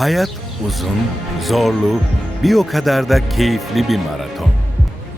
Hayat uzun, zorlu, bir o kadar da keyifli bir maraton.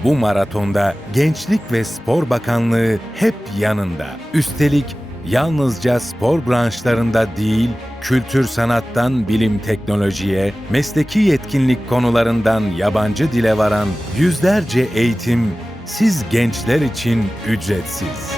Bu maratonda Gençlik ve Spor Bakanlığı hep yanında. Üstelik yalnızca spor branşlarında değil, kültür sanattan bilim teknolojiye, mesleki yetkinlik konularından yabancı dile varan yüzlerce eğitim siz gençler için ücretsiz.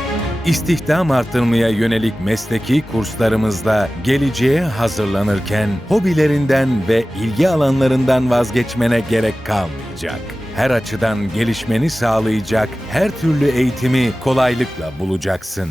İstihdam artırmaya yönelik mesleki kurslarımızda geleceğe hazırlanırken hobilerinden ve ilgi alanlarından vazgeçmene gerek kalmayacak. Her açıdan gelişmeni sağlayacak her türlü eğitimi kolaylıkla bulacaksın.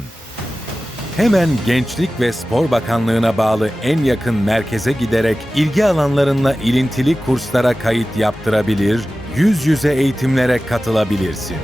Hemen Gençlik ve Spor Bakanlığı'na bağlı en yakın merkeze giderek ilgi alanlarınla ilintili kurslara kayıt yaptırabilir, yüz yüze eğitimlere katılabilirsin.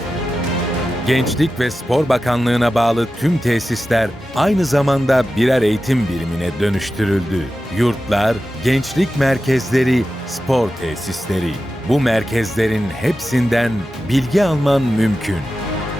Gençlik ve Spor Bakanlığı'na bağlı tüm tesisler aynı zamanda birer eğitim birimine dönüştürüldü. Yurtlar, gençlik merkezleri, spor tesisleri. Bu merkezlerin hepsinden bilgi alman mümkün.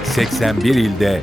81 ilde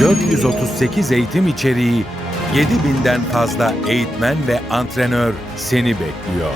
438 eğitim içeriği, 7000'den fazla eğitmen ve antrenör seni bekliyor.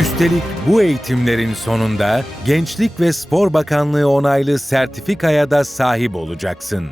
Üstelik bu eğitimlerin sonunda Gençlik ve Spor Bakanlığı onaylı sertifikaya da sahip olacaksın.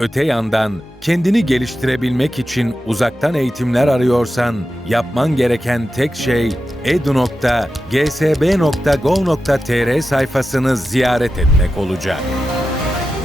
Öte yandan kendini geliştirebilmek için uzaktan eğitimler arıyorsan yapman gereken tek şey edu.gsb.gov.tr sayfasını ziyaret etmek olacak.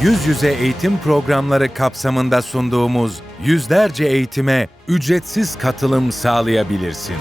Yüz yüze eğitim programları kapsamında sunduğumuz yüzlerce eğitime ücretsiz katılım sağlayabilirsin.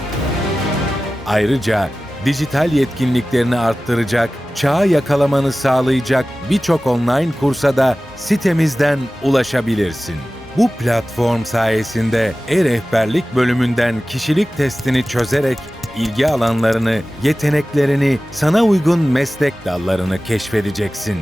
Ayrıca dijital yetkinliklerini arttıracak, çağı yakalamanı sağlayacak birçok online kursa da sitemizden ulaşabilirsin. Bu platform sayesinde e-rehberlik bölümünden kişilik testini çözerek ilgi alanlarını, yeteneklerini, sana uygun meslek dallarını keşfedeceksin.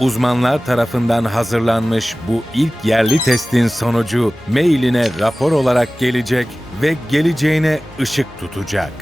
Uzmanlar tarafından hazırlanmış bu ilk yerli testin sonucu mailine rapor olarak gelecek ve geleceğine ışık tutacak.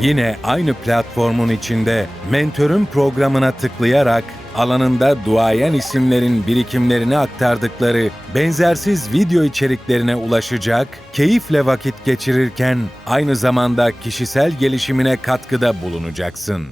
Yine aynı platformun içinde Mentörüm programına tıklayarak alanında duayen isimlerin birikimlerini aktardıkları benzersiz video içeriklerine ulaşacak, keyifle vakit geçirirken aynı zamanda kişisel gelişimine katkıda bulunacaksın.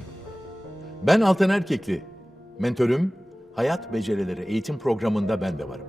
Ben Altan Erkekli. Mentörüm Hayat Becerileri Eğitim Programı'nda ben de varım.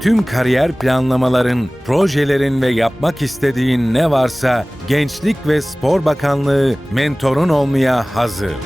Tüm kariyer planlamaların, projelerin ve yapmak istediğin ne varsa Gençlik ve Spor Bakanlığı mentorun olmaya hazır.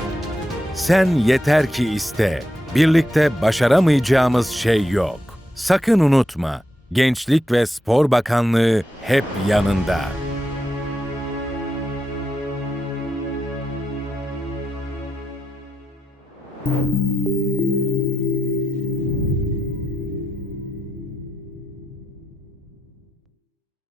Sen yeter ki iste. Birlikte başaramayacağımız şey yok. Sakın unutma. Gençlik ve Spor Bakanlığı hep yanında.